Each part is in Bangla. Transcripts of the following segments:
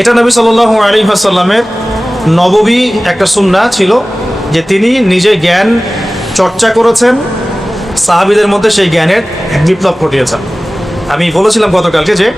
এটা নবী সাল্লাল্লাহু আলাইহি ওয়াসাল্লামের নববী একটা সুন্না ছিল, যে তিনি নিজে জ্ঞান চর্চা করেছেন, সাহাবীদের মধ্যে সেই জ্ঞানের বিপ্লব ঘটিয়েছেন। আমি বলেছিলাম গতকালকে যে,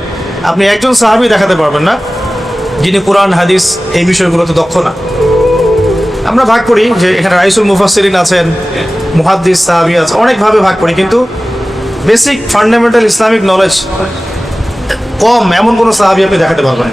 আপনি একজন সাহাবী দেখাতে পারবেন না, যিনি কোরআন, হাদিস এই বিষয়গুলোতে দক্ষ না। আমরা ভাগ করি যে এখানে রাইসুল মুফাসসিরিন আছেন, মুহাদ্দিস সাহাবী আছে, অনেকভাবে ভাগ করি, কিন্তু বেসিক ফান্ডামেন্টাল ইসলামিক নলেজ কম, এমন কোনো সাহাবী আপনি দেখাতে পারবেন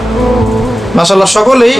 মাসাল্লাহ সকলেই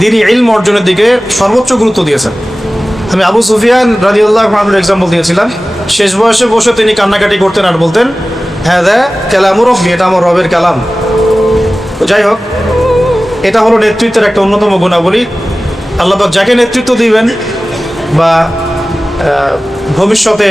দিনই ইলম অর্জনের দিকে সর্বোচ্চ গুরুত্ব দিয়েছেন। আমি আবু সুফিয়ান রাজিউল্লাহ রহমানুর এক্সাম্পল দিয়েছিলাম। শেষ বয়সে বসে তিনি কান্নাকাটি করতেন আর বলতেন হ্যাঁ দে কালামুর রব্বি, এটা আমার রবের কালাম। যাই হোক, এটা হলো নেতৃত্বের একটা অন্যতম গুণাবলী। আল্লাহ যাকে নেতৃত্ব দিবেন বা ভবিষ্যতে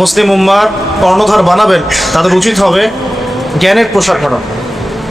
মুসলিম উম্মার কর্ণধার বানাবেন, তাদের উচিত হবে জ্ঞানের প্রসার ঘটানো।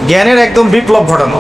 জ্ঞানের একদম বিপ্লব ঘটানো।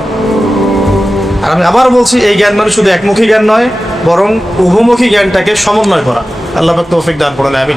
আর আমি আবার বলছি, এই জ্ঞান মানে শুধু একমুখী জ্ঞান নয়, বরং উভমুখী জ্ঞানটাকে সমন্বয় করা। আল্লাহ তৌফিক দান করেন আমি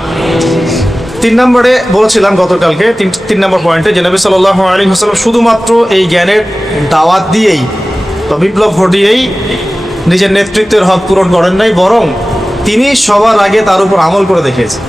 তিন নম্বরে বলেছিলাম গতকালকে, তিন তিন নম্বর পয়েন্টে যে নবী সাল্লাহ আলী হাসালাম শুধুমাত্র এই জ্ঞানের দাওয়াত দিয়েই বা বিপ্লব ঘটিয়েই নিজের নেতৃত্বের হক পূরণ করেন নাই, বরং তিনি সবার আগে তার উপর আমল করে দেখিয়েছেন।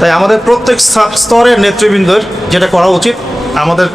তাই আমাদের প্রত্যেক স্তরের নেতৃবৃন্দের যেটা করা উচিত, আমাদের,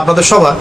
আপনাদের সবার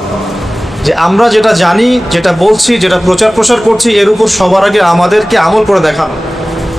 যে আমরা যেটা জানি যেটা বলছি যেটা প্রচার প্রসার করছি এর উপর সবার আগে আমাদেরকে আমল করে দেখানো।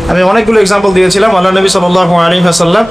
আমি অনেকগুলো এক্সাম্পল দিয়েছিলাম আল্লাহ নবী সাল্লাহ আলী হাসাল্লাম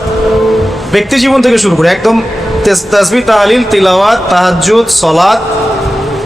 ব্যক্তি জীবন থেকে শুরু করে একদম তেস- তাসবি তাহলিল তিলাওয়াত তাহাজ্জুদ সলাদ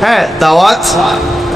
হ্যাঁ দাওয়াত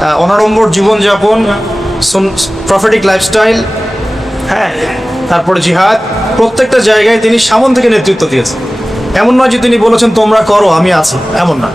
আহ, অনাড়ম্বর জীবনযাপন প্রফেটিক লাইফস্টাইল হ্যাঁ তারপরে জিহাদ প্রত্যেকটা জায়গায় তিনি সামন থেকে নেতৃত্ব দিয়েছেন। এমন নয় যে তিনি বলেছেন তোমরা করো আমি আছি। এমন না।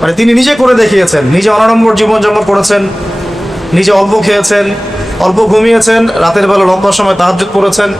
মানে তিনি নিজে করে দেখিয়েছেন, নিজে অনাড়ম্বর জীবনযাপন করেছেন, নিজে অল্প খেয়েছেন, অল্প ঘুমিয়েছেন, রাতের বেলা লম্বা সময় তাহাজ্জুদ পড়েছেন,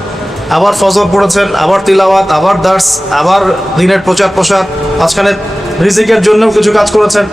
আবার ফজর পড়েছেন, আবার তিলাওয়াত, আবার দার্স, আবার দিনের প্রচার প্রসার মাঝখানে রিজিকের জন্যও কিছু কাজ করেছেন।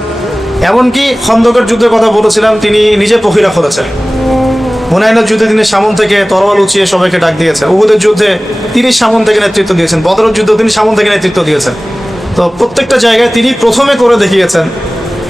এমনকি খন্দকের যুদ্ধের কথা বলেছিলাম, তিনি নিজে পখিরা করেছেন। হুনাইনের যুদ্ধে তিনি সামন থেকে তরোয়াল উঁচিয়ে সবাইকে ডাক দিয়েছেন। উহুদের যুদ্ধে তিনি সামন থেকে নেতৃত্ব দিয়েছেন। বদরের যুদ্ধে তিনি সামন থেকে নেতৃত্ব দিয়েছেন। তো প্রত্যেকটা জায়গায় তিনি প্রথমে করে দেখিয়েছেন।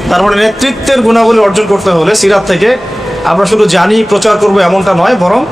তার মানে নেতৃত্বের গুণাবলী অর্জন করতে হলে সিরাত থেকে আমরা শুধু জানি, প্রচার করব এমনটা নয়, বরং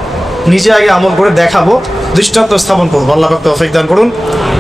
নিজে আগে আমল করে দেখাবো, দৃষ্টান্ত স্থাপন করব। আল্লাহ তৌফিক দান করুন।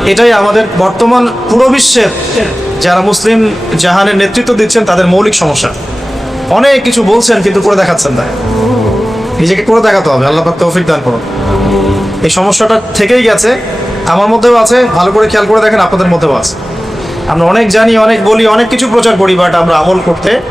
এটাই আমাদের বর্তমান পুরো বিশ্বের, যারা মুসলিম জাহানের নেতৃত্ব দিচ্ছেন, তাদের মৌলিক সমস্যা। অনেক কিছু বলছেন, কিন্তু করে দেখাচ্ছেন না। নিজেকে করে দেখাতে হবে। আল্লাহ তৌফিক দান করুন। এই সমস্যাটা থেকেই গেছে। আমার মধ্যেও আছে। ভালো করে খেয়াল করে দেখেন, আপনাদের মধ্যেও আছে। আমরা অনেক জানি, অনেক বলি, অনেক কিছু প্রচার করি বাট আমরা আমল করতে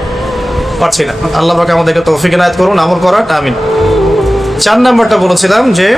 পারছি না। আল্লাহ পাক আমাদেরকে তৌফিক এনায়ত করুন, আমল করার, আমিন। চার নাম্বারটা বলেছিলাম যে,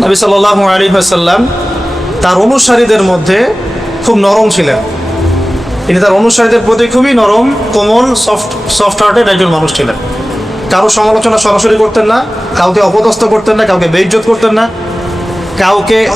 নবী সাল্লাল্লাহু আলাইহি ওয়াসাল্লাম তার অনুসারীদের মধ্যে খুব নরম ছিলেন। তিনি তার অনুসারীদের প্রতি খুবই নরম, কোমল সফট সফট হার্টেড একজন মানুষ ছিলেন। কারও সমালোচনা সরাসরি করতেন না, কাউকে অপদস্থ করতেন না, কাউকে বেইজ্জত করতেন না, কাউকে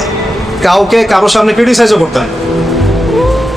কাউকে কারোর সামনে ক্রিটিসাইজও করতেন।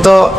তো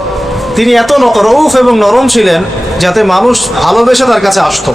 তিনি এত রউফ এবং নরম ছিলেন যাতে মানুষ ভালোবেসে তার কাছে আসতো।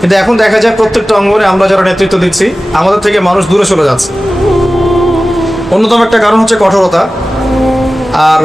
কিন্তু এখন দেখা যায় প্রত্যেকটা অঙ্গনে আমরা যারা নেতৃত্ব দিচ্ছি, আমাদের থেকে মানুষ দূরে চলে যাচ্ছে। অন্যতম একটা কারণ হচ্ছে কঠোরতা। আর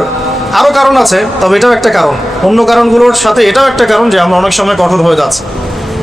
আরও কারণ আছে, তবে এটাও একটা কারণ। অন্য কারণগুলোর সাথে এটাও একটা কারণ যে আমরা অনেক সময় কঠোর হয়ে যাচ্ছি।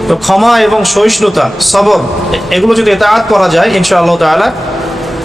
তো ক্ষমা এবং সহিষ্ণুতা, সবর এগুলো যদি এতাআত করা যায়, ইনশাআল্লাহ তাআলা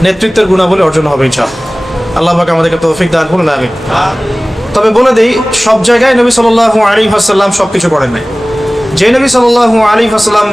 নেতৃত্বের গুণাবলী অর্জন হবে, ইনশাআল্লাহ। আল্লাহ পাক আমাদেরকে তৌফিক দান করুন আমি তবে বলে দিই, সব জায়গায় নবী সাল্লাল্লাহু আলাইহি ওয়াসাল্লাম সব কিছু করেন নাই। যে নবী সাল্লাল্লাহু আলাইহি ওয়াসাল্লাম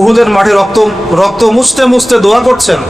উহুদের মাঠে রক্ত রক্ত মুছতে মুছতে দোয়া করছেন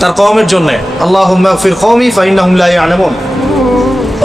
তার কওমের জন্য। আল্লাহ ফির কওমি ফাইন্নাহুম লা ইয়ালামুন।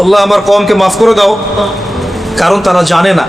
আল্লাহ আমার কওমকে মাফ করে দাও, কারণ তারা জানে না।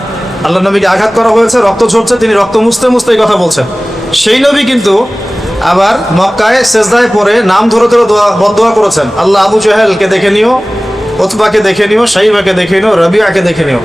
আল্লাহ নবীকে আঘাত করা হয়েছে, রক্ত ঝরছে, তিনি রক্ত মুছতে মুছতে এই কথা বলছেন। সেই নবী কিন্তু আবার মক্কায় সেজদায় পরে নাম ধরে ধরে দোয়া বদোয়া করেছেন। আল্লাহ আবু জাহেলকে দেখে নিও ওতবাকে দেখে নিও শাহিবাকে দেখে নিও, রবিয়াকে দেখে নিও।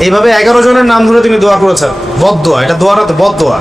এইভাবে এগারো জনের নাম ধরে তিনি দোয়া করেছেন। বদোয়া এটা দোয়া না বদোয়া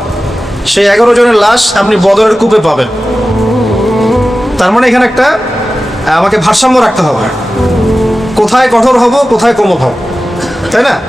সেই এগারো জনের লাশ আপনি বদরের কূপে পাবেন। তার মানে এখানে একটা, আমাকে ভারসাম্য রাখতে হবে। কোথায় কঠোর হব, কোথায় কোমল হব। তাই না?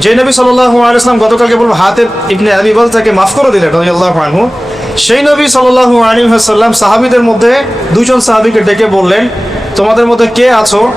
যে নবী সাল্লাহ আলাইসলাম গতকালকে বলব হাতে ইবনে আবি বল তাকে মাফ করে দিলেন আনহু। সেই নবী সাল্লাল্লাহু আলাইহি ওয়াসাল্লাম সাহাবীদের মধ্যে দুইজন সাহাবীকে ডেকে বললেন, তোমাদের মধ্যে কে আছো?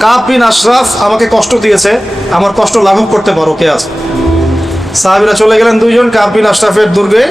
কাব বিন আশরাফ আমাকে কষ্ট দিয়েছে, আমার কষ্ট লাঘব করতে পারো, কে আছে? সাহাবিরা চলে গেলেন দুইজন কাবিন আশরাফের দুর্গে,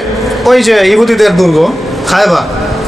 ওই যে ইহুদিদের দুর্গ, খায়বা।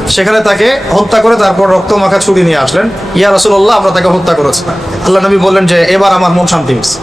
সেখানে তাকে হত্যা করে তারপর রক্ত মাখা ছুরি নিয়ে আসলেন। ইয়া রাসূলুল্লাহ, আমরা তাকে হত্যা করেছি। আল্লাহ নবী বললেন যে, এবার আমার মন শান্তি হয়েছে।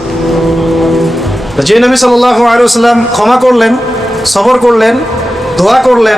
যে নবী সাল্লাল্লাহু আলাইহি ওয়াসাল্লাম ক্ষমা করলেন, সবর করলেন দোয়া করলেন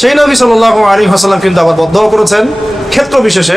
সেই নবী সাল্লাল্লাহু আলাইহি ওয়াসাল্লাম কিন্তু আবার বদ্ধ করেছেন ক্ষেত্র বিশেষে,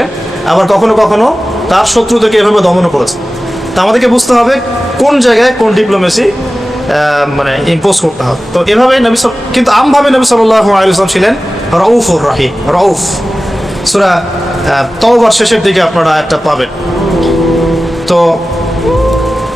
আবার কখনো কখনো তার শত্রুদেরকে এভাবে দমন করেছেন। তা আমাদেরকে বুঝতে হবে কোন জায়গায় কোন ডিপ্লোমেসি মানে ইম্পোজ করতে হবে। তো এভাবে নবী কিন্তু আমভাবে নবী সাল্লাল্লাহু আলাইহি ওয়াসাল্লাম ছিলেন রউফুর রাহিম, রউফ। সূরা তওবার শেষের দিকে আপনারা একটা পাবেন। তো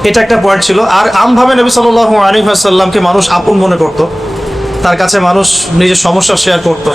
এটা একটা পয়েন্ট ছিল। আর আমভাবে নবী সাল্লাল্লাহু আলাইহি ওয়াসাল্লামকে মানুষ আপন মনে করত। তার কাছে মানুষ নিজের সমস্যা শেয়ার করত।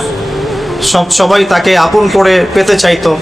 সব, সবাই তাকে আপন করে পেতে চাইতো।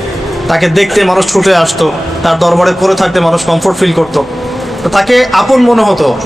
তাকে দেখতে মানুষ ছুটে আসতো। তার দরবারে পড়ে থাকতে মানুষ কমফোর্ট ফিল করতো। তাকে আপন মনে হতো।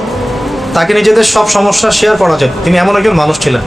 তাকে নিজেদের সব সমস্যা শেয়ার করা যেত। তিনি এমন একজন মানুষ ছিলেন।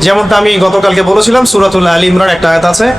যেমনটা আমি গতকালকে বলেছিলাম, সুরাতুল আলী ইমরান একটা আয়াত আছে,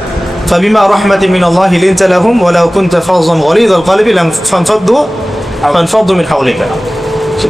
ফাবিমা রাহমাতি মিনাল্লাহি লিনতা লাহুম ওয়া লাউ কুনতা ফাযযান গলিযাল কলবি লাম ফানফাদু ফানফাদু মিন হাওলিকা।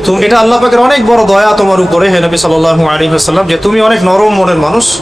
তুমি এটা আল্লাহ পাকের অনেক বড় দয়া তোমার উপরে, হে নবী সাল্লাল্লাহু আলাইহি ওয়াসাল্লাম, যে তুমি অনেক নরম মনের মানুষ।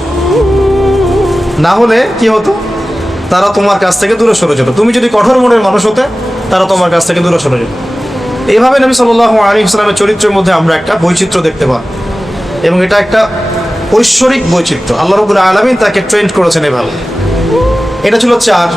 না হলে কি হতো? তারা তোমার কাছ থেকে দূরে সরে যেত। তুমি যদি কঠোর মনের মানুষ হতে, তারা তোমার কাছ থেকে দূরে সরে যেত। এইভাবে নবী সাল্লাল্লাহু আলাইহি ওয়াসাল্লামের চরিত্রের মধ্যে আমরা একটা বৈচিত্র্য দেখতে পাই। এবং এটা একটা ঐশ্বরিক বৈচিত্র্য। আল্লাহ রবুল আলমিন তাকে ট্রেন্ড করেছেন এভাবে। এটা ছিল চার।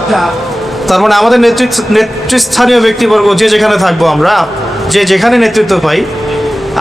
তার মানে আমাদের নেতৃত্ব নেতৃস্থানীয় ব্যক্তিবর্গ, যে যেখানে থাকব আমরা যে যেখানে নেতৃত্ব পাই,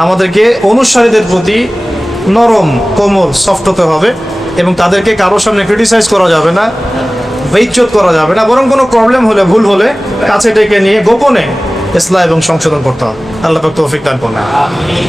আমাদেরকে অনুসারীদের প্রতি নরম, কোমল সফট হতে হবে এবং তাদেরকে কারোর সামনে ক্রিটিসাইজ করা যাবে না, বেইজ্জত করা যাবে না, বরং কোনো প্রবলেম হলে, ভুল হলে কাছে ডেকে নিয়ে গোপনে ইসলাম এবং সংশোধন করতে হবে। আল্লাহ তৌফিক দান করুন।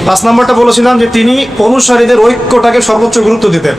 পাঁচ নম্বরটা বলেছিলাম যে তিনি অনুসারীদের ঐক্যটাকে সর্বোচ্চ গুরুত্ব দিতেন।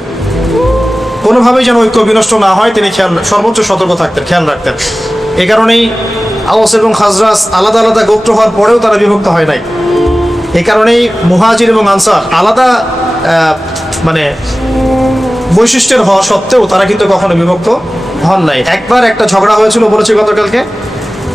কোনোভাবেই যেন ঐক্য বিনষ্ট না হয়, তিনি খেয়াল, সর্বোচ্চ সতর্ক থাকতেন, খেয়াল রাখতেন। এই কারণেই আওস এবং খাজরাস আলাদা আলাদা গোত্র হওয়ার পরেও তারা বিভক্ত হয় নাই। এই কারণেই মুহাজির এবং আনসার আলাদা মানে বৈশিষ্ট্যের হওয়া সত্ত্বেও তারা কিন্তু কখনো বিভক্ত হন নাই। একবার একটা ঝগড়া হয়েছিল বলেছি গতকালকে।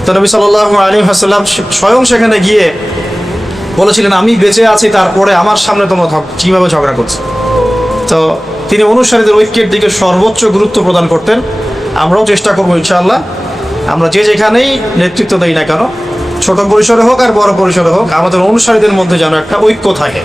তো নবী সাল্লাল্লাহু আলাইহি ওয়াসাল্লাম স্বয়ং সেখানে গিয়ে বলেছিলেন, আমি বেঁচে আছি, তারপরে আমার সামনে তোমরা কীভাবে ঝগড়া করছ? তো তিনি অনুসারীদের ঐক্যের দিকে সর্বোচ্চ গুরুত্ব প্রদান করতেন। আমরাও চেষ্টা করব ইনশাআল্লাহ আমরা যে যেখানেই নেতৃত্ব দেই না কেন, ছোট পরিসরে হোক আর বড় পরিসরে হোক, আমাদের অনুসারীদের মধ্যে যেন একটা ঐক্য থাকে।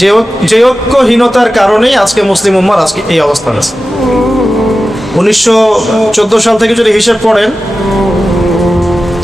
যে যে ঐক্যহীনতার কারণেই আজকে মুসলিম উম্মার আজকে এই অবস্থান আছে। উনিশশো চোদ্দ সাল থেকে যদি হিসেব করেন,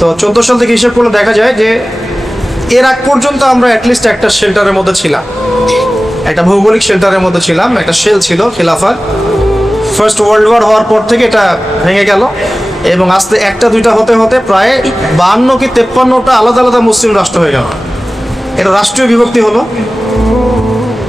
তো চোদ্দ সাল থেকে হিসেব করলে দেখা যায় যে এর আগ পর্যন্ত আমরা অ্যাটলিস্ট একটা শেল্টারের মধ্যে ছিলাম। একটা ভৌগোলিক শেল্টারের মধ্যে ছিলাম, একটা শেল ছিল খিলাফার ফার্স্ট ওয়ার্ল্ড ওয়ার হওয়ার পর থেকে এটা ভেঙে গেল। এবং আস্তে একটা, দুইটা হতে হতে প্রায় বান্ন কি তেপ্পান্নটা আলাদা আলাদা মুসলিম রাষ্ট্র হয়ে গেল। এটা রাষ্ট্রীয় বিভক্তি হলো।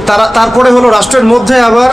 তারা তারপরে হলো রাষ্ট্রের মধ্যে আবার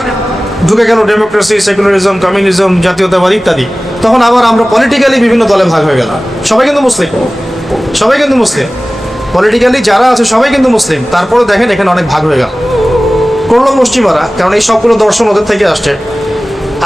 ঢুকে গেল ডেমোক্রেসি, সেকুলারিজম, কমিউনিজম, জাতীয়তাবাদ ইত্যাদি। তখন আবার আমরা পলিটিক্যালি বিভিন্ন দলে ভাগ হয়ে গেলাম। সবাই কিন্তু মুসলিম। সবাই কিন্তু মুসলিম। পলিটিক্যালি যারা আছে সবাই কিন্তু মুসলিম। তারপরে দেখেন এখানে অনেক ভাগ হয়ে গেল। করল পশ্চিমারা, কারণ এই সবগুলো দর্শন ওদের থেকে আসছে।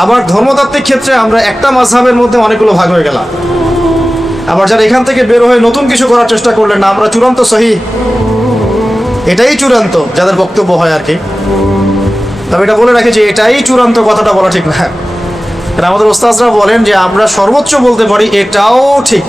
আবার ধর্মতাত্ত্বিক ক্ষেত্রে আমরা একটা মাঝহাবের মধ্যে অনেকগুলো ভাগ হয়ে গেলাম। আবার যারা এখান থেকে বের হয়ে নতুন কিছু করার চেষ্টা করলেন না, আমরা চূড়ান্ত সহি। এটাই চূড়ান্ত, যাদের বক্তব্য হয় আর কি। তবে এটা বলে রাখি যে এটাই চূড়ান্ত কথাটা বলা ঠিক না। আমাদের ওস্তাজরা বলেন যে আমরা সর্বোচ্চ বলতে পারি, এটাও ঠিক।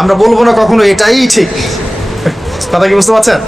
আমরা বলব না কখনো, এটাই ঠিক। কথা কি বুঝতে পারছেন?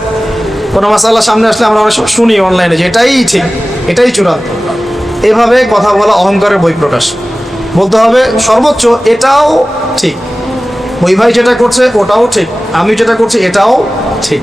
কোনো মাসাল্লাহ সামনে আসলে আমরা অনেক শুনি অনলাইনে যে এটাই ঠিক, এটাই চূড়ান্ত। এভাবে কথা বলা অহংকারের বই প্রকাশ বলতে হবে সর্বোচ্চ, এটাও ঠিক। ওই ভাই যেটা করছে, ওটাও ঠিক। আমি যেটা করছি, এটাও ঠিক।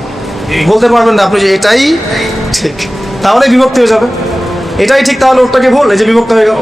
বলতে পারবেন না আপনি যে এটাই ঠিক। তাহলে বিভক্ত হয়ে যাবে। এটাই ঠিক, তাহলে ওটাকে ভুল, এই যে বিভক্ত হয়ে গেল।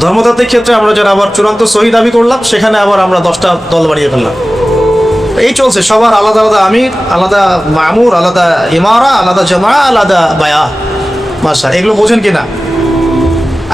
ধর্মতাত্ত্বিক ক্ষেত্রে আমরা যারা আবার চূড়ান্ত সহি দাবি করলাম, সেখানে আবার আমরা দশটা দল বাড়িয়ে ফেললাম। এই চলছে, সবার আলাদা আলাদা আমির, আলাদা মামুর, আলাদা ইমারা, আলাদা জামা, আলাদা বায়া। বাসা এগুলো বোঝেন কি না?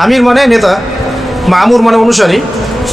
আমির মানে নেতা, মামুর মানে অনুসারী,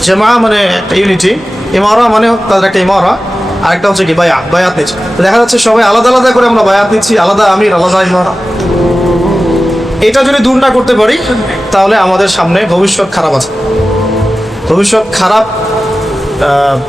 জামা মানে একটা ইউনিটি ইমারা মানে তাদের একটা ইমারা, আরেকটা হচ্ছে কি বায়া বায়াত নিচ্ছে। দেখা যাচ্ছে সবাই আলাদা আলাদা করে আমরা বায়াত নিচ্ছি, আলাদা আমির, আলাদা ইমারা। এটা যদি দূর না করতে পারি, তাহলে আমাদের সামনে ভবিষ্যৎ খারাপ আছে। ভবিষ্যৎ খারাপ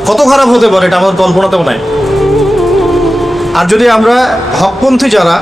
কত খারাপ হতে পারে এটা আমাদের কল্পনাতেও নাই। আর যদি আমরা হকপন্থী যারা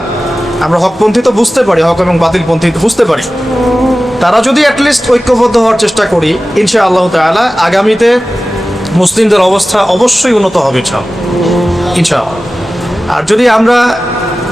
আমরা হকপন্থী তো বুঝতে পারি, হক এবং বাতিলপন্থী বুঝতে পারি। তারা যদি অ্যাটলিস্ট ঐক্যবদ্ধ হওয়ার চেষ্টা করি ইনশা আল্লাহ তালা আগামীতে মুসলিমদের অবস্থা অবশ্যই উন্নত হবে, ইনশাআল্লাহ। ইনশাআল্লাহ। আর যদি আমরা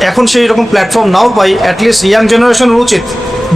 এখন সেই রকম প্ল্যাটফর্ম নাও পাই অ্যাটলিস্ট ইয়াং জেনারেশনের উচিত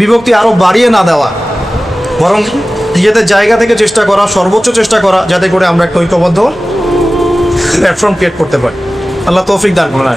বিভক্তি আরও বাড়িয়ে না দেওয়া। বরং নিজেদের জায়গা থেকে চেষ্টা করা, সর্বোচ্চ চেষ্টা করা, যাতে করে আমরা একটা ঐক্যবদ্ধ প্ল্যাটফর্ম ক্রিয়েট করতে পারি। আল্লাহ তৌফিক দান করুন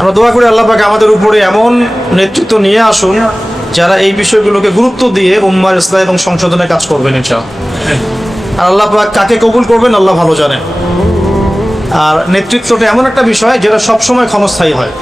আমরা দোয়া করি আল্লাহ পাক আমাদের উপরে এমন নেতৃত্ব নিয়ে আসুন, যারা এই বিষয়গুলোকে গুরুত্ব দিয়ে উম্মার ইসলাম এবং সংশোধনে কাজ করবেন, ইনশাআল্লাহ। আর আল্লাহ পাক কাকে কবুল করবেন, আল্লাহ ভালো জানে আর নেতৃত্বটা এমন একটা বিষয় যেটা সবসময় ক্ষণস্থায়ী হয়।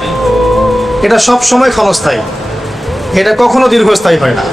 এটা সবসময় ক্ষণস্থায়ী। এটা কখনো দীর্ঘস্থায়ী হয় না।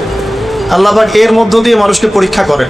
আল্লাহ পাক এর মধ্য দিয়ে মানুষকে পরীক্ষা করেন।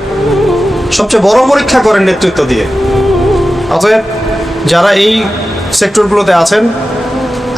সবচেয়ে বড় পরীক্ষা করেন নেতৃত্ব দিয়ে। অতএব যারা এই সেক্টরগুলোতে আছেন।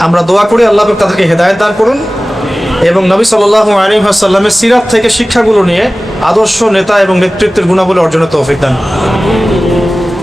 আমরা দোয়া করি আল্লাহ তাদেরকে হেদায়ত দান করুন এবং নবী সাল্লাহ আলী সাল্লামের সিরাত থেকে শিক্ষাগুলো নিয়ে আদর্শ নেতা এবং নেতৃত্বের গুণাবলী অর্জনের তৌফিক দান।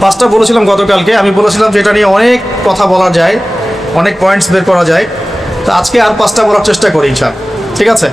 পাঁচটা বলেছিলাম গতকালকে, আমি বলেছিলাম যে এটা নিয়ে অনেক কথা বলা যায়, অনেক পয়েন্টস বের করা যায়। তো আজকে আর পাঁচটা বলার চেষ্টা করি ইনশা ঠিক আছে?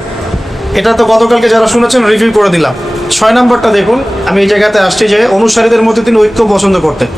এটা তো গতকালকে যারা শুনেছেন রিভিউ করে দিলাম। ছয় নম্বরটা দেখুন, আমি এই জায়গাতে আসছি যে অনুসারীদের মধ্যে তিনি ঐক্য পছন্দ করতেন।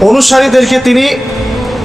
অনুসারীদেরকে তিনি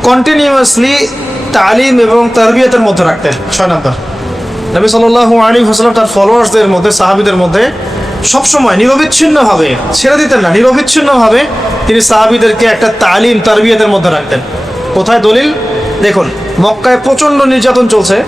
কন্টিনিউয়াসলি তালিম এবং তারবিয়তের মধ্যে রাখতেন। ছয় নম্বর। নবী সাল্লাল্লাহু আলী হাসলাম তার ফলোয়ার্সদের মধ্যে, সাহাবিদের মধ্যে সবসময় নিরবিচ্ছিন্নভাবে ছেড়ে দিতেন না। নিরবিচ্ছিন্নভাবে তিনি সাহাবিদেরকে একটা তালিম, তারবিয়তের মধ্যে রাখতেন। কোথায় দলিল? দেখুন, মক্কায় প্রচণ্ড নির্যাতন চলছে।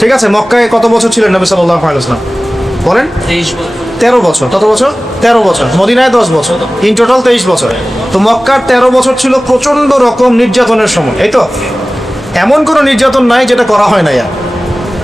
ঠিক আছে? মক্কায় কত বছর ছিলেন নবী সাল্লাল্লাহু আলাইহি ওয়াসাল্লাম? বলেন। তেরো বছর। কত বছর? তেরো বছর। মদিনায় দশ বছর। ইন টোটাল তেইশ বছর। তো মক্কার তেরো বছর ছিল প্রচণ্ড রকম নির্যাতনের সময়, এই তো? এমন কোনো নির্যাতন নাই যেটা করা হয় না আর।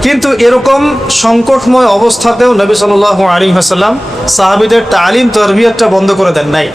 কিন্তু এরকম সংকটময় অবস্থাতেও নবী সাল্লাল্লাহু আলী হাসাল্লাম সাহাবিদের তালিম, তরবিয়তটা বন্ধ করে দেন নাই।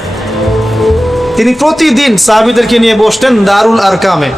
তিনি প্রতিদিন সাহাবিদেরকে নিয়ে বসতেন দারুল আরকামে।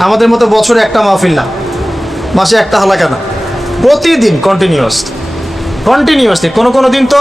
আমাদের মতো বছরে একটা মাহফিল না। মাসে একটা হালাকা না। প্রতিদিন কন্টিনিউয়াস কন্টিনিউয়াসলি কোনো কোনো দিন তো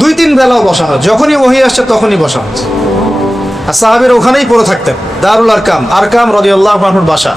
দুই তিন বেলাও বসা হয়। যখনই ওহি আসছে তখনই বসা হচ্ছে। আর সাহাবের ওখানেই পড়ে থাকতেন। দারুল আরকাম আরকাম রদিউল্লাহ মাহমুদ বাসা।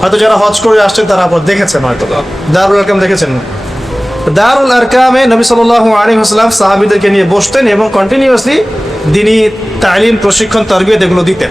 হয়তো যারা হজ করে আসছেন তারা আবার দেখেছেন হয়তো। দারুল আরকাম দেখেছেন? দারুল আরকামে নবী সাল্লাল্লাহু আলাইহি ওয়াসাল্লাম সাহাবীদেরকে নিয়ে বসতেন এবং কন্টিনিউয়াসলি দিনই তালিম, প্রশিক্ষণ, তরবিয়ত এগুলো দিতেন।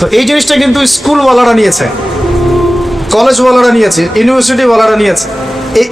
তো এই জিনিসটা কিন্তু স্কুলওয়ালারা নিয়েছে। কলেজওয়ালারা নিয়েছে ইউনিভার্সিটিওয়ালারা নিয়েছে।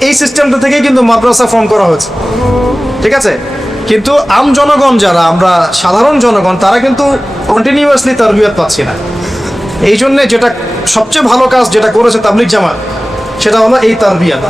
এই সিস্টেমটা থেকেই কিন্তু মাদ্রাসা ফর্ম করা হয়েছে। ঠিক আছে? কিন্তু আম জনগণ যারা, আমরা সাধারণ জনগণ, তারা কিন্তু কন্টিনিউয়াসলি তরবিয়ত পাচ্ছি না। এই জন্যে যেটা সবচেয়ে ভালো কাজ যেটা করেছে তাবলিক জামাত, সেটা হলো এই তারবিয়াত।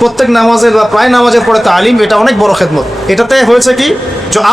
প্রত্যেক নামাজের বা প্রায় নামাজের পরে তালিম, এটা অনেক বড় খেদমত। এটাতে হয়েছে কি?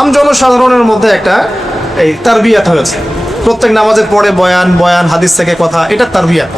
আম জনসাধারণের মধ্যে একটা এই তারবিয়াত হয়েছে। প্রত্যেক নামাজের পরে বয়ান বয়ান, হাদিস থেকে কথা, এটা তারবিয়াত।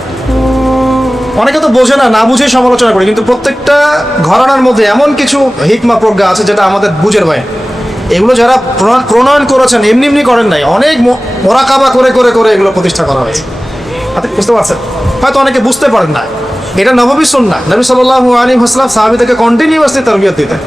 অনেকে তো বোঝে না না বুঝেই সমালোচনা করে, কিন্তু প্রত্যেকটা ঘরানার মধ্যে এমন কিছু হিকমা প্রজ্ঞা আছে যেটা আমাদের বুঝের বাইরে এগুলো যারা প্রণ- প্রণয়ন করেছেন, এমনি এমনি করেন নাই, অনেক মোরাকাবা করে করে করে এগুলো প্রতিষ্ঠা করা হয়েছে। বুঝতে পারছেন? হয়তো অনেকে বুঝতে পারেন না। এটা নববী সুন্না নবী সাল্লাল্লাহু আলাইহি ওয়াসাল্লাম সাহাবীদেরকে কন্টিনিউয়াসলি তারবিয়ত দিতেন।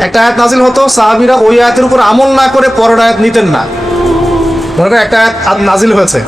একটা আয়াত নাজিল হতো, সাহাবীরা ওই আয়াতের উপর আমল না করে পরের আয়াত নিতেন না। করেন একটা আয়াত নাজিল হয়েছে।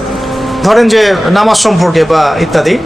ধরেন যে নামাজ সম্পর্কে বা ইত্যাদি।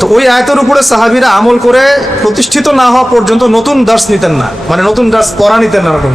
তো ওই আয়তের উপরে সাহাবিরা আমল করে প্রতিষ্ঠিত না হওয়া পর্যন্ত নতুন দাস নিতেন না। মানে নতুন দাস পড়া নিতেন না ওরকম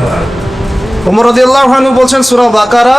উমর রদিয়াল্লাহ বলছেন, সুরা বাকারা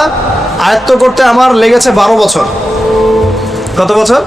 আয়ত্ত করতে আমার লেগেছে বারো বছর। কত বছর?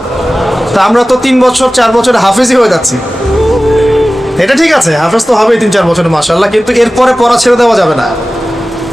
তা আমরা তো তিন বছর, চার বছর হাফিজই হয়ে যাচ্ছি। এটা ঠিক আছে, হাফেজ তো হবেই তিন চার বছর মাসাল্লাহ কিন্তু এরপরে পড়া ছেড়ে দেওয়া যাবে না।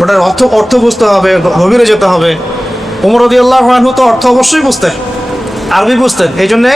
ওটার অর্থ অর্থ বুঝতে হবে, গভীরে যেতে হবে। উমর রদিয়াল্লাহ তো অর্থ অবশ্যই বুঝতেন, আরবি বুঝতেন। এই জন্যে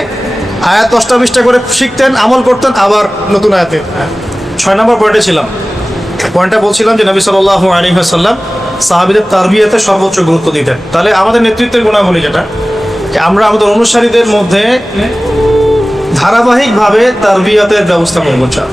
আয়াত দশটা বিশটা করে শিখতেন, আমল করতেন, আবার নতুন আয়াতে। ছয় নম্বর পয়েন্টে ছিলাম। পয়েন্টটা বলছিলাম যে নবী সাল্লাহ আলী সাল্লাম সাহাবিদের তারবিয়াতে সর্বোচ্চ গুরুত্ব দিতেন। তাহলে আমাদের নেতৃত্বের গুণাবলী যেটা আমরা আমাদের অনুসারীদের মধ্যে ধারাবাহিকভাবে তারবিয়াতের ব্যবস্থা করব চান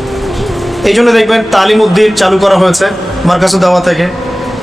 এই জন্য দেখবেন তালিম উদ্দিন চালু করা হয়েছে মার্কাসুদ দাওয়া থেকে।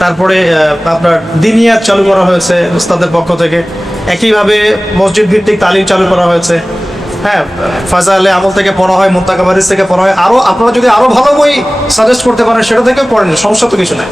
তারপরে আপনার দিনিয়াত চালু করা হয়েছে উস্তাদের পক্ষ থেকে। একইভাবে মসজিদ ভিত্তিক তালিম চালু করা হয়েছে। হ্যাঁ ফাজা আলে আমল থেকে পড়া হয় মোত্তাকা বারিস থেকে পড়া হয়। আরও আপনারা যদি আরও ভালো বই সাজেস্ট করতে পারেন সেটা থেকে পড়েন সমস্যা তো কিছু নাই।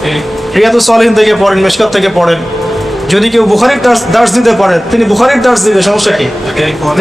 রিয়াদুল সলিন থেকে পড়েন মেশকাত থেকে পড়েন। যদি কেউ বুখারির দার্স দার্স দিতে পারে তিনি বুখারির দার্স দিবে সমস্যা কি?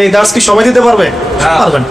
এই দার্স কি সবাই দিতে পারবে? পারবেন।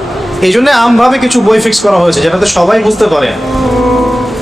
এই জন্য আমভাবে কিছু বই ফিক্স করা হয়েছে যেটাতে সবাই বুঝতে পারে।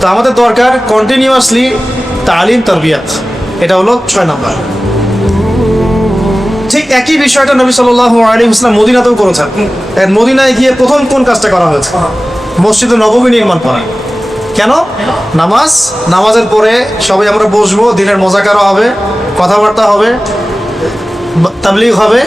তো আমাদের দরকার কন্টিনিউয়াসলি তালিম তরবিয়াত। এটা হলো ছয় নাম্বার। ঠিক একই বিষয়টা নবী সাল্লাল্লাহু আলাইহি ওয়াসাল্লাম মদিনাতেও করেছেন। মদিনায় গিয়ে প্রথম কোন কাজটা করা হয়েছে? মসজিদ নবমী নির্মাণ করা। কেন? নামাজ। নামাজের পরে সবাই আমরা বসবো দিনের মজাকারও হবে কথাবার্তা হবে তাবলিগ হবে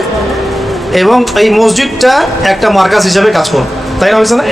এবং এই মসজিদটা একটা মার্কাজ হিসেবে কাজ করবে। তাই না হয়েছে না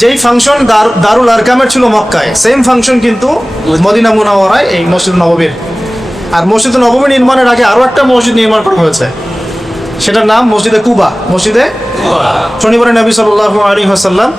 যেই ফাংশন দারুল আরকামের ছিল মক্কায় সেম ফাংশন কিন্তু মদিনা মুনাওয়ারায় এই মসজিদ নববীর আর মসজিদ নবমী নির্মাণের আগে আরও একটা মসজিদ নির্মাণ করা হয়েছে। সেটার নাম মসজিদে কুবা। মসজিদে শনিবারে নবী সাল্লাল্লাহু আলাইহি ওয়াসাল্লাম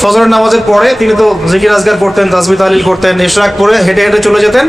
ফজরের নামাজের পরে তিনি তো জিকির আজগার করতেন তাসবি তালিল করতেন, ইশরাক করে হেঁটে হেঁটে চলে যেতেন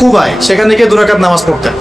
কুবায়। সেখানে গিয়ে দুরাকাত নামাজ পড়তেন।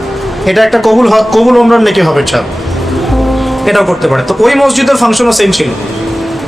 এটা একটা কবুল হক কবুল ওমরান নাকি হবে চাল এটাও করতে পারে। তো ওই মসজিদের ফাংশনও সেম ছিল।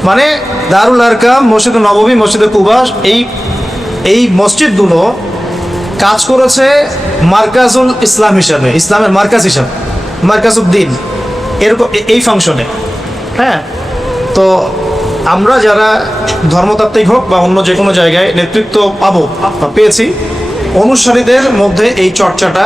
মানে দারুল আরকাম, মসজিদে নবমী, মসজিদে কুবা, এই এই মসজিদগুলো কাজ করেছে মার্কাজুল ইসলাম হিসাবে, ইসলামের মার্কাজ হিসাবে মার্কাজউদ্দিন এরকম এই ফাংশনে। হ্যাঁ? তো আমরা যারা ধর্মতাত্ত্বিক হোক বা অন্য যে কোনো জায়গায় নেতৃত্ব পাবো পেয়েছি, অনুসারীদের মধ্যে এই চর্চাটা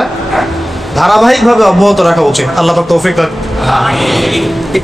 ধারাবাহিকভাবে অব্যাহত রাখা উচিত। আল্লাহ তৌফিক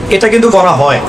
এটা কিন্তু করা হয়।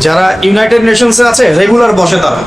যারা ইউনাইটেড নেশনসে আছে রেগুলার বসে তারা।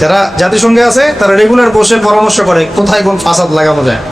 যারা জাতিসংঘে আছে, তারা রেগুলার বসে পরামর্শ করে কোথায় কোন ফাসাদ লাগানো যায়।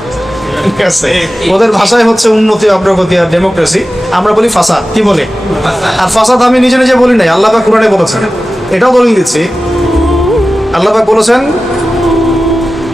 ওদের ভাষায় হচ্ছে উন্নতি, অগ্রগতি আর ডেমোক্রেসি আমরা বলি ফাসাদ। কি বলে? আর ফাসাদ আমি নিজে নিজে বলি নাই, আল্লাহ কোরআনে বলেছেন। এটাও দলিল দিচ্ছি। আল্লাহ বলেছেন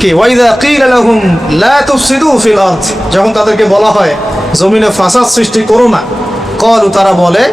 কি ওয়াইদা কিলা লাহুম, লা তুফসিদু ফিল আরদ। যখন তাদেরকে বলা হয়, জমিনে ফাসাদ সৃষ্টি করো না। কলু তারা বলে,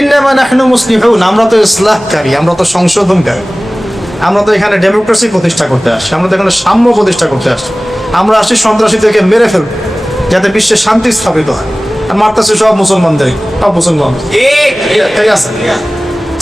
ইন্নামা নাহনু মুসলিহুন। আমরা তো ইসলাহকারী, আমরা তো সংশোধনকারী। আমরা তো এখানে ডেমোক্রেসি প্রতিষ্ঠা করতে আসছি আমরা তো এখানে সাম্য প্রতিষ্ঠা করতে আসছি। আমরা আসছি সন্ত্রাসীদেরকে মেরে ফেলব যাতে বিশ্বে শান্তি স্থাপিত হয়। আর মারতেছে সব মুসলমানদের সব মুসলমান। ঠিক আছে।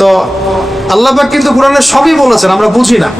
তো আল্লাহ কিন্তু কোরআনে সবই বলেছেন আমরা বুঝি না।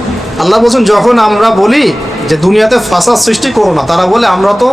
আল্লাহ বলছেন যখন আমরা বলি যে দুনিয়াতে ফাসাদ সৃষ্টি করো না তারা বলে আমরা তো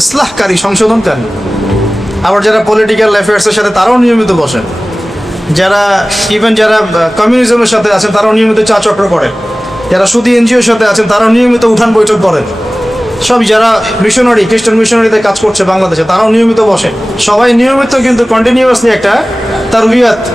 ইসলাহকারী সংশোধনকারী। আবার যারা পলিটিক্যাল অ্যাফেয়ার্সের সাথে তারাও নিয়মিত বসেন। যারা ইভেন যারা কমিউনিজমের সাথে আছেন তারাও নিয়মিত চা চক্র করেন। যারা সুদী এনজিওর সাথে আছেন তারাও নিয়মিত উঠান বৈঠক করেন। সব যারা মিশনারি খ্রিস্টান মিশনারিতে কাজ করছে বাংলাদেশে তারাও নিয়মিত বসে সবাই নিয়মিত কিন্তু কন্টিনিউয়াসলি একটা তার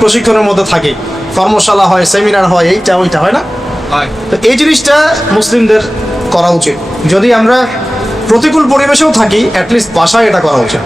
প্রশিক্ষণের মধ্যে থাকে। কর্মশালা হয় সেমিনার হয় এইটা ওইটা হয় না? তো এই জিনিসটা মুসলিমদের করা উচিত। যদি আমরা প্রতিকূল পরিবেশেও থাকি অ্যাটলিস্ট বাসায় এটা করা উচিত।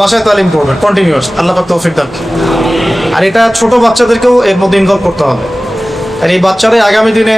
বাসায় তালিম করবেন কন্টিনিউয়াস আল্লাহ পাক তৌফিক দান। আর এটা ছোট বাচ্চাদেরকেও এর মধ্যে ইনভলভ করতে হবে। আর এই বাচ্চারাই আগামী দিনে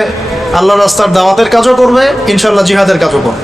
আল্লাহ রাস্তার দাওয়াতের কাজও করবে, ইনশাল্লাহ জিহাদের কাজও করবে।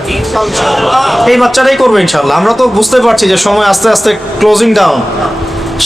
এই বাচ্চারাই করবে ইনশাল্লাহ। আমরা তো বুঝতে পারছি যে সময় আস্তে আস্তে ক্লোজিং ডাউন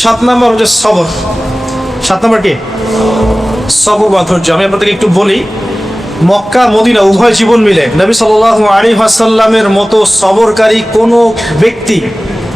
সাত নম্বর হচ্ছে সবর। সাত নম্বর কি? সবর আমি আপনাদেরকে একটু বলি, মক্কা, মদিনা উভয় জীবন মিলে নবী সাল্লাল্লাহু আলাইহি হাসাল্লামের মতো সবরকারী কোনো ব্যক্তি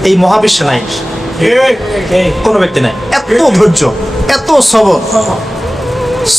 এই মহাবিশ্বে নাই। কোনো ব্যক্তি নাই। এত ধৈর্য, এত সবর।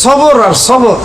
সবর আর সবর।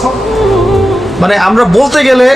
মানে আমরা বলতে গেলে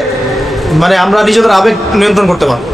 মানে আমরা নিজেদের আবেগ নিয়ন্ত্রণ করতে পারি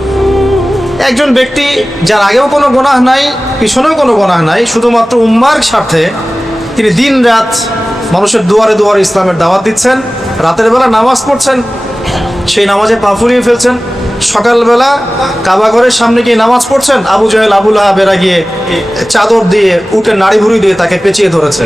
একজন ব্যক্তি যার আগেও কোনো গোনাহ নাই, পিছনেও কোনো গোনাহ নাই, শুধুমাত্র উম্মার স্বার্থে তিনি দিন রাত মানুষের দুয়ারে দুয়ারে ইসলামের দাওয়াত দিচ্ছেন, রাতের বেলা নামাজ পড়ছেন, সেই নামাজে পা ফুরিয়ে ফেলছেন সকালবেলা কাবা ঘরের সামনে গিয়ে নামাজ পড়ছেন? আবু জাহেল আবুল বেড়া গিয়ে চাদর দিয়ে উঠে নাড়ি ভুড়ি দিয়ে তাকে পেঁচিয়ে ধরেছে।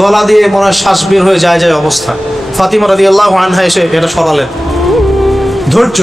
গলা দিয়ে মনে হয় শ্বাস বের হয়ে যায় যায় অবস্থা। ফাতিমা রাদি আল্লাহ আনহা এসে এটা সরালেন। ধৈর্য।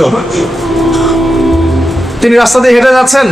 তিনি রাস্তা দিয়ে হেঁটে যাচ্ছেন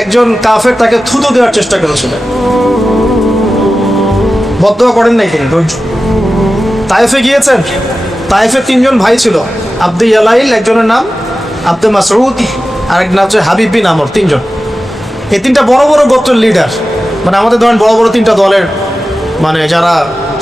একজন কাফের তাকে থুতো দেওয়ার চেষ্টা করেছিলেন। বদ্ধ করেন নাই তিনি ধৈর্য। তাইফে গিয়েছেন। তাইফে তিনজন ভাই ছিল আব্দে ইয়ালাইল একজনের নাম আব্দে মাসউদ আর এক নাম হচ্ছে হাবিব বিন আমর তিনজন। এই তিনটা বড় বড় গোত্রের লিডার মানে আমাদের ধরেন বড় বড় তিনটা দলের মানে যারা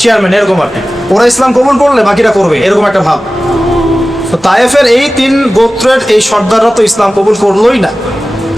চেয়ারম্যান এরকম আর ওরা ইসলাম কবুল করলে বাকিরা করবে এরকম একটা ভাব। তো তায়েফের এই তিন গোত্রের এই সর্দাররা তো ইসলাম কবুল করলোই না।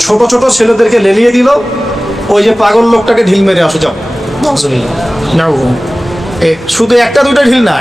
ছোট ছোট ছেলেদেরকে লেলিয়ে দিল ওই যে পাগল লোকটাকে ঢিল মেরে আসো যাও। শুধু একটা দুইটা ঢিল না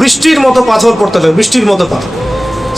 বৃষ্টির মতো পাথর পড়তে লাগে বৃষ্টির মতো পাথর।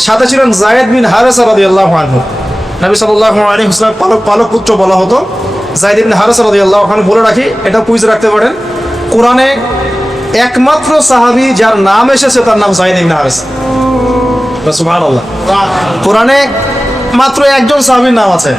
সাথে ছিলেন জায়েদ বিন হারেসা রাদিয়াল্লাহু আনহু। নবী ওয়াসাল্লাম পালক পালক পুত্র বলা হতো। জাইদ ইবনে হারিস রাদিয়াল্লাহু আনহু বলে রাখি, এটা কুইজ রাখতে পারেন। কোরআনে একমাত্র সাহাবী যার নাম এসেছে তার নাম জাইদ ইবনে হারিস। সুবহানাল্লাহ। কোরআনে মাত্র একজন সাহাবীর নাম আছে।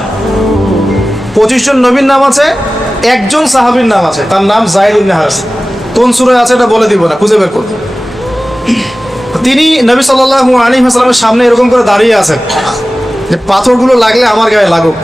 পঁচিশ জন নবীর নাম আছে, একজন সাহাবীর নাম আছে, তার নাম জাইদ ইবনে হারিস। কোন সূরায় আছে এটা বলে দিব না, খুঁজে বের করুন তিনি নবী সাল্লাল্লাহু আলাইহি ওয়াসাল্লামের সামনে এরকম করে দাঁড়িয়ে আছেন যে পাথরগুলো লাগলে আমার গায়ে লাগুক।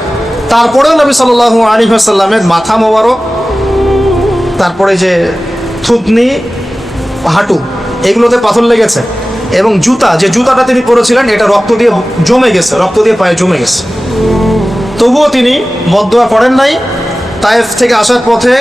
তারপরেও নবী সাল্লাল্লাহু আলাইহি ওয়াসাল্লামের মাথা মোবারক, তারপরে যে থুতনি, হাঁটু, এগুলোতে পাথর লেগেছে এবং জুতা, যে জুতাটা তিনি পরেছিলেন, এটা রক্ত দিয়ে জমে গেছে, রক্ত দিয়ে পায়ে জমে গেছে। তবুও তিনি মদ্দোয়া করেন নাই। তায়েফ থেকে আসার পথে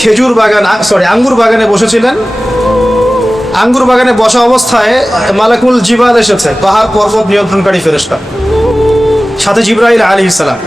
খেজুর বাগান সরি আঙ্গুর বাগানে বসেছিলেন। আঙ্গুর বাগানে বসা অবস্থায় মালাকুল জিবাল এসেছে। পাহাড় পর্বত নিয়ন্ত্রণকারী ফেরেস্তা সাথে জিব্রাহিল আলী ইসালাম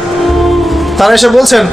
তারা এসে বলছেন,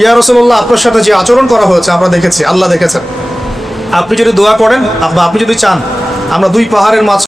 ইয়া রসুল্লাহ আপনার সাথে যে আচরণ করা হয়েছে, আমরা দেখেছি, আল্লাহ দেখেছেন। আপনি যদি দোয়া করেন বা আপনি যদি চান, আমরা দুই পাহাড়ের মাঝ